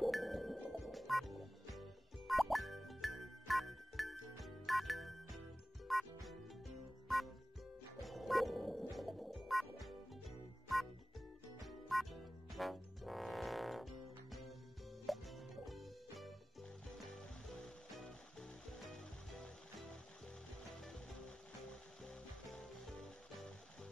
Whoa.